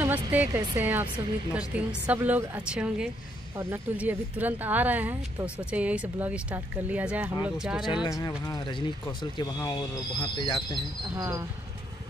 नमस्ते कैसे हैं आप सब उम्मीद करती हूँ। सब लोग अच्छे होंगे। और नटुल जी अभी तुरंत आ रहे हैं तो सोचे यहीं से ब्लॉग स्टार्ट कर लिया जाए। हम हाँ, लोग जा रहे हैं वहाँ रजनी कौशल के वहाँ और वहाँ पे जाते हैं। हाँ।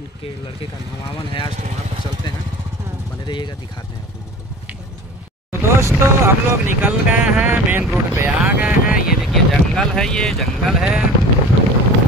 उनके लड़के का नवावन है आज तो वहाँ पर चलते हैं। हाँ। बने रहिएगा दिखाते हैं आप लोगों को। दोस्तों हम लोग निकल गए हैं मेन रोड पे आ गए हैं। ये देखिए जंगल है ये जंगल है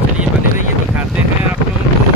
चलिए बने रहिए दिखाते हैं आप लोगों को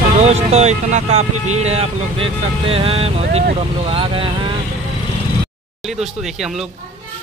तो दोस्तों इतना काफ़ी भीड़ है, आप लोग देख सकते हैं मोदीपुर हम लोग आ गए हैं। दोस्तों देखिए हम लोग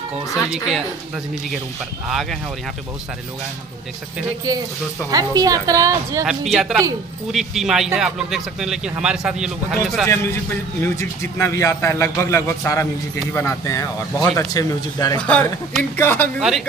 कौशल जी के रजनी जी के रूम पर आ गए हैं और यहाँ पे बहुत सारे लोग आए हैं लोग देख सकते हैं। तो दोस्तों हम लोग हैप्पी। यात्रा हैप्पी यात्रा पूरी टीम आई है आप लोग देख सकते हैं लेकिन हमारे साथ ये लोग म्यूज़िक म्यूज़िक जितना भी आता है लगभग लगभग सारा म्यूज़िक यही बनाते हैं और बहुत अच्छे म्यूज़िक डायरेक्टर इनका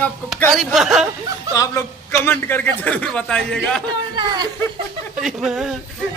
आपको तो आप लोग कमेंट करके ज़रूर बताइएगा।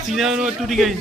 सीना टूट गई।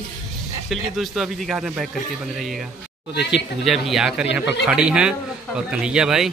चलिए दोस्तों अभी दिखाते हैं बैक करके बने रहिएगा। तो देखिए पूजा भी आकर यहाँ पर खड़ी हैं और कन्हैया भाई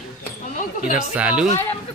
इधर सालू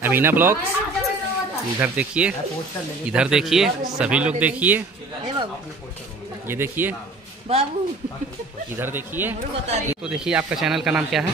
अमीना ब्लॉग्स इधर देखिए इधर देखिए सभी लोग देखिए ये देखिए बाबू। इधर देखिए। तो देखिए आपका चैनल का नाम क्या है?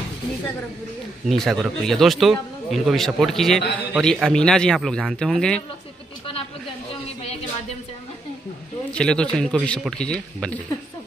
निशा गोरखपुरिया दोस्तों इनको भी सपोर्ट कीजिए। और ये अमीना जी आप लोग जानते होंगे। आप लोग जानते होंगे भैया के माध्यम से हम। चलिए दोस्तों इनको भी सपोर्ट कीजिए बन जाइए।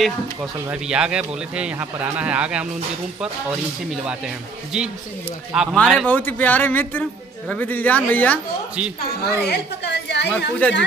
देखिए कौशल भाई भी आ गए बोले थे यहाँ पर आना है आ गए हम लोग उनके रूम पर और इनसे मिलवाते हैं। जी आप हमारे बहुत ही प्यारे मित्र रवि दिलजान भैया। जी। हमारे पूजा जी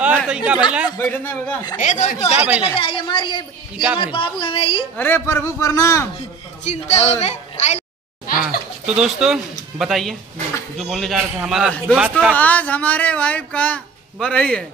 और तो अरे प्रभु प्रणाम। चिंता हो हाँ तो दोस्तों बताइए जो बोलने जा रहे थे हमारा दोस्तों आज हमारे वाइफ का बरही है।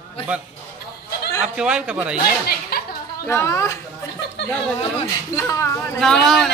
आपके वाइफ का पढ़ाई है?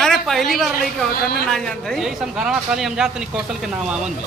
अरे पहली बार में ना जानते यही सब घरवा कल हम जाते नहीं कौशल के नाम आवन में।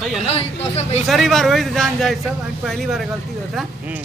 सही है ना? दूसरी बार वही तो जान जाए सब पहली बार गलती होता। हम्म,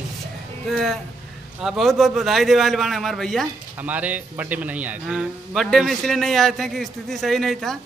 तो आप बहुत बहुत बधाई दे वाले बाने हमारे भैया। हमारे बर्थडे में नहीं आए थे। हाँ, बर्थडे में इसलिए नहीं आए थे कि स्थिति सही नहीं था।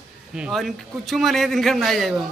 और कुछ मन है दिन कर नहीं जाए हम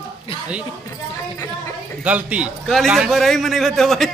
गलती। कल ही बरही में नहीं बता भाई।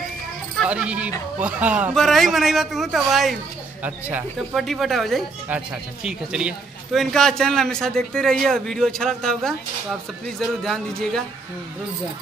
अरे बाप बरही में नहीं बता हूँ तो भाई अच्छा। तो पटी पटा हो जाए अच्छा अच्छा ठीक है चलिए। तो इनका चैनल हमेशा देखते रहिए और वीडियो अच्छा लगता होगा तो आप सब प्लीज़ ज़रूर ध्यान दीजिएगा। रुक जाए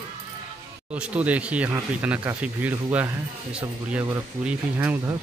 दोस्तों देखिए यहाँ पे इतना काफ़ी भीड़ हुआ है। ये सब गुड़िया गोरखपुरी भी हैं उधर।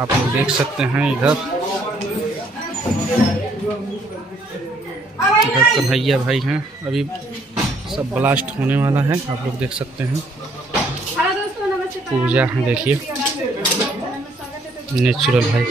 आप लोग देख सकते हैं इधर। इधर कन्हैया भाई हैं। अभी सब ब्लास्ट होने वाला है। आप लोग देख सकते हैं। पूजा देखिए। नेचुरल भाई